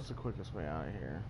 what's the quickest way out of here?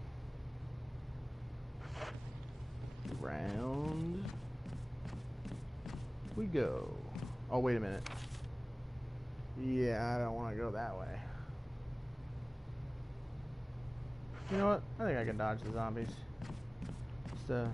Round we go. Oh, wait a minute. Yeah, I don't want to go that way. You know what? I think I can dodge the zombies. Just, uh,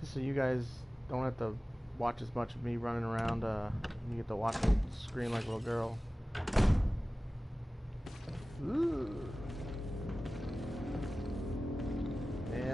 just so you guys don't have to watch as much of me running around. Uh, you get to watch me scream like a little girl. Ooh.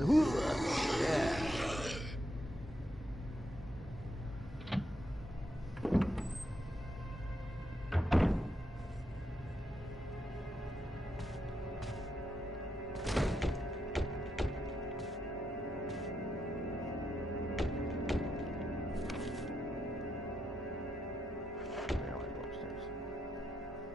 And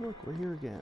Look, we're here again.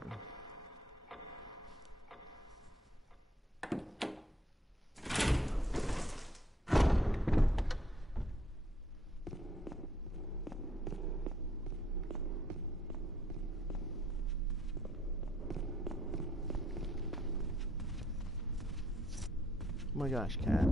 Oh my gosh, cat.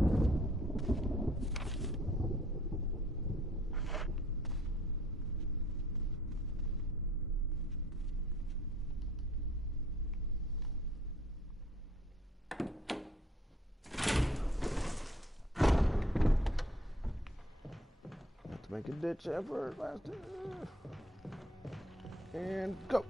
Ditch effort last and go.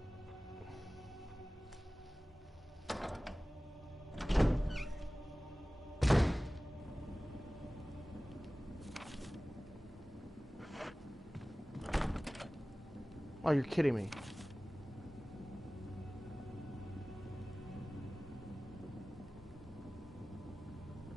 Oh, you're kidding me.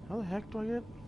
How the heck do I get?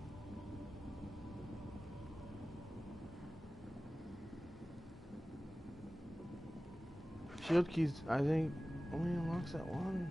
Shield keys, I think, only unlocks that one.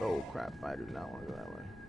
Oh crap, I do not want to go that way.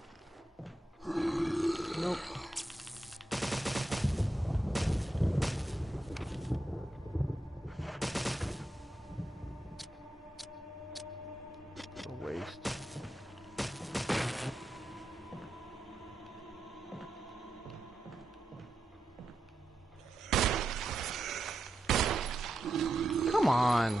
On.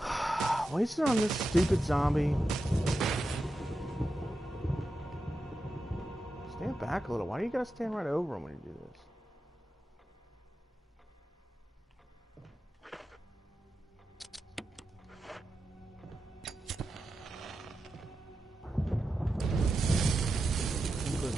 Wasted on this stupid zombie. Stand back a little. Why do you gotta stand right over him when you do this?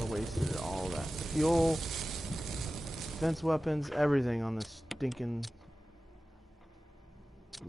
Wasted all that fuel, defense weapons, everything on this stinking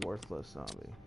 worthless zombie.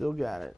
Still got it.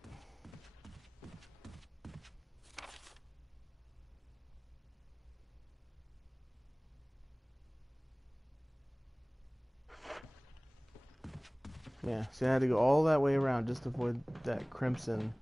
Yeah, see, I had to go all that way around just to avoid that crimson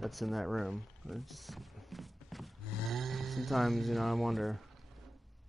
that's in that room. It's sometimes, you know, I wonder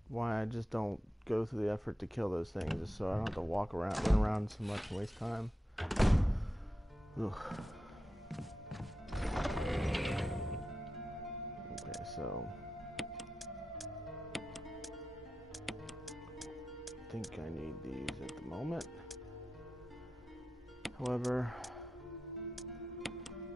why I just don't go through the effort to kill those things, just so I don't have to walk around, run around so much and waste time. Ugh. Okay, so I think I need these at the moment. However,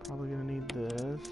probably gonna need this.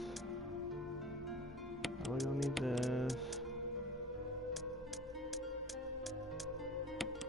Probably gonna need this.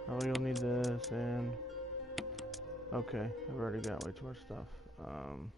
Probably gonna need this and okay, I've already got way too much stuff. Um,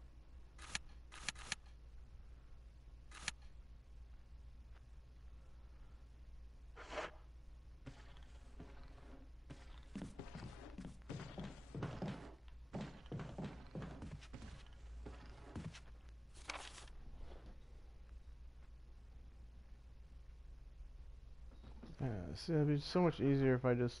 Yeah, see, it'd be so much easier if I just.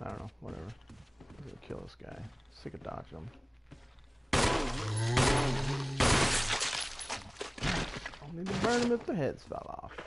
I don't know, whatever. I'm gonna kill this guy. Sick of dodging him. I'll need to burn him if the heads fell off.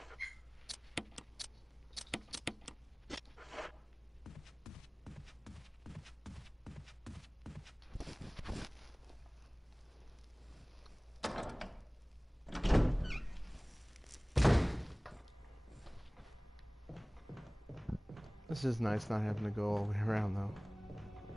This is nice not having to go all the way around though.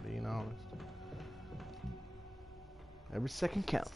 Being honest. Every second counts.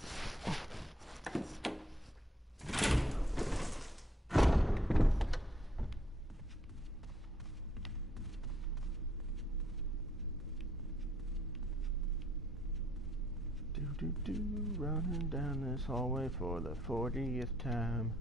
Do do do running down this hallway for the 40th time.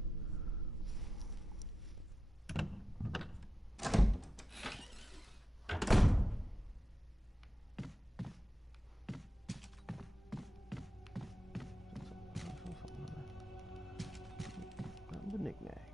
Knickknacks.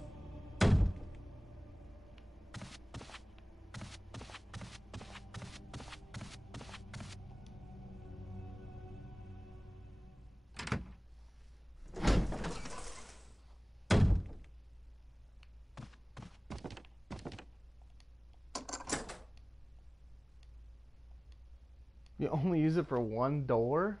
You only use it for one door?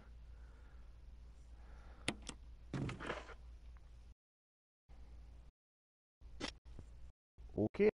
Okay.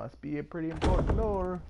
Must be a pretty important door.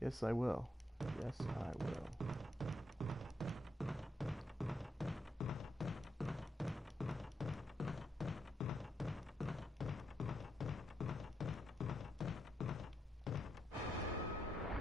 Yes, I will. Yes, I will.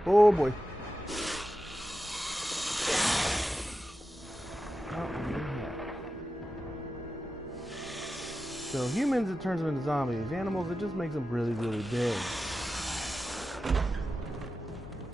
Oh boy. Humans, it turns them into zombies. Animals, it just makes them really, really big.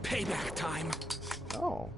Payback time. Oh.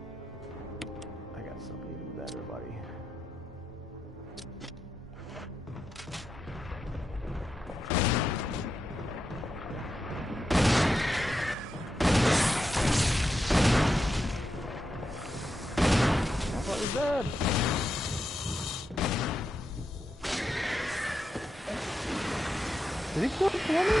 Did he kill the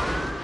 woman?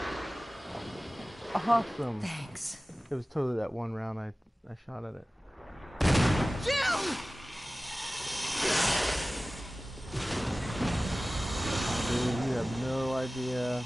awesome. Thanks. It was totally that one round I, I shot at it. Jill! Dude, you have no idea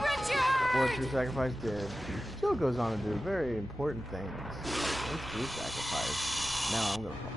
Richard! what your sacrifice did. Still goes on to do very important things. For your sacrifice. Now I'm gonna fall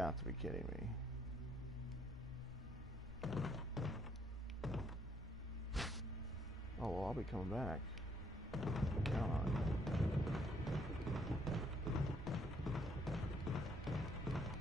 Got to be kidding me. Oh, well, I'll be coming back. Count on.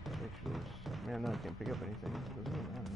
Pictures. Man, I can't pick up anything. It doesn't matter.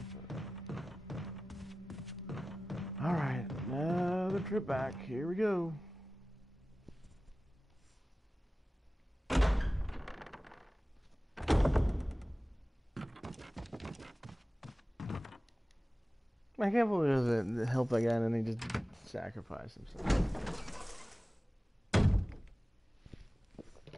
But... Alright, another trip back. Here we go. I can't believe it doesn't help that guy and then he just sacrificed himself.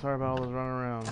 Sorry about all this running around.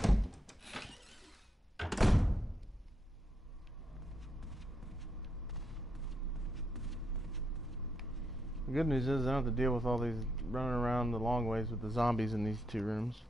The good news is I don't have to deal with all these running around the long ways with the zombies in these two rooms.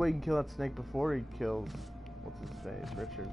Way you can kill that snake before he kills what's his face, Richard?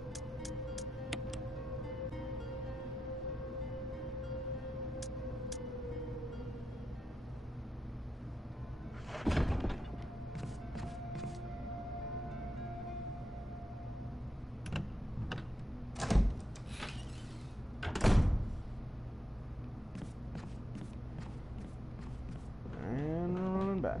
Back.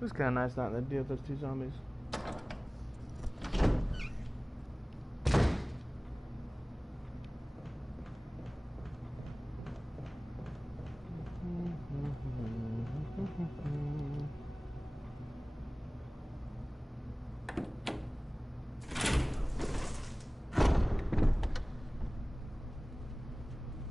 It was kind of nice not to deal with those two zombies.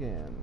Again.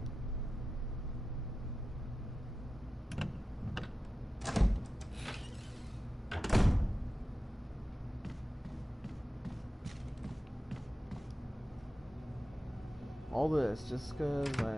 All this just because I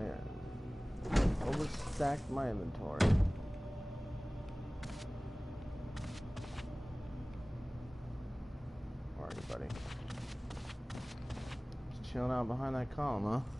overstacked my inventory. Alrighty, buddy. Just chilling out behind that column, huh?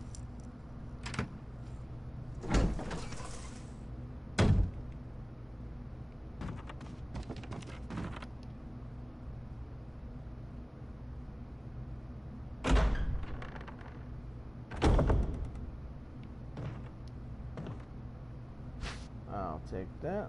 I'll take that.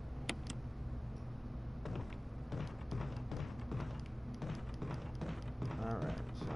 Alright, so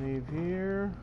leave here.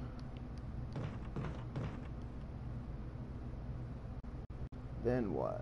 Then what?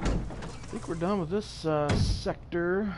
I think we're done with this uh, sector.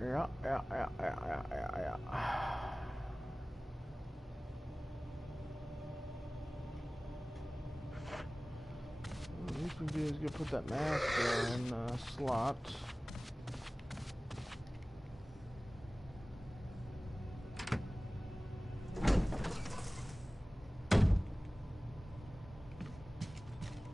Yeah, yeah, yeah, yeah, yeah, yeah, yeah. At least we do is go put that mask in uh, slot.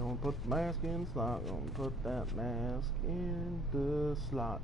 Gonna put the mask in the slot. Gonna put that mask in the slot.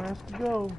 Mask to go.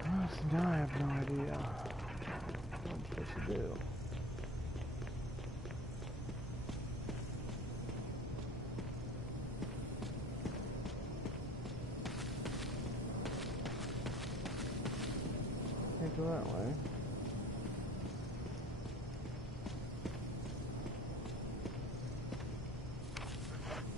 Oh, see, now I have no idea what I'm supposed to do. Can't go that way.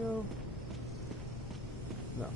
Yeah, can I go? No.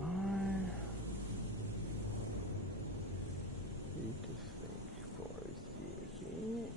I need to think for a second.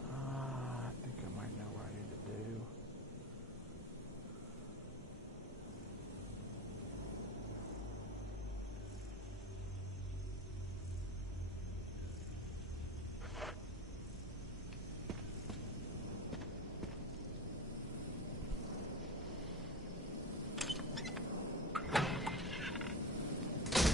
Ah, I think I might know what I need to do.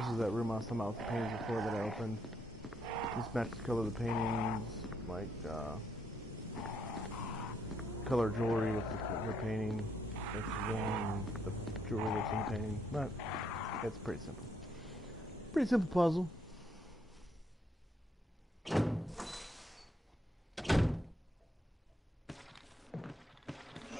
This is that room I was talking about with the paintings before that I opened. This matches the color of the paintings, like uh, color jewelry with the, the painting. It's again the jewelry that's in the painting, but it's pretty simple. Pretty simple puzzle.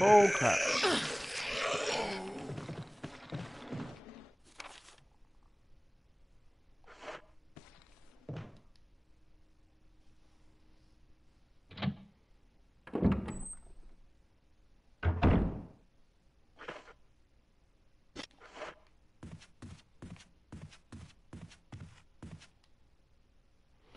Oh crap.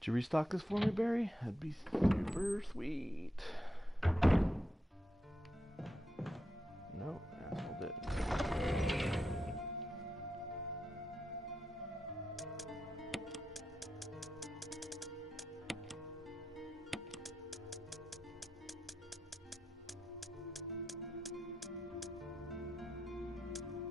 Did you restock this for me, Barry? That'd be super sweet.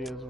Ideas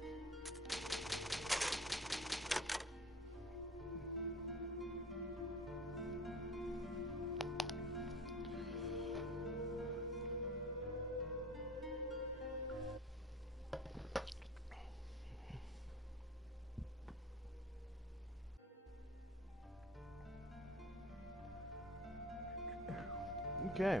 Okay.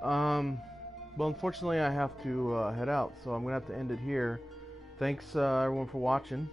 Um, well, unfortunately, I have to uh, head out, so I'm gonna have to end it here. Thanks, uh, everyone, for watching,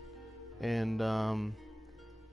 and um,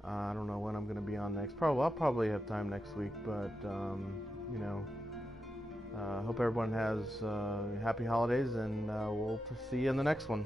I don't know when I'm gonna be on next. Probably, I'll probably have time next week, but um, you know, uh, hope everyone has uh, happy holidays, and uh, we'll see you in the next one.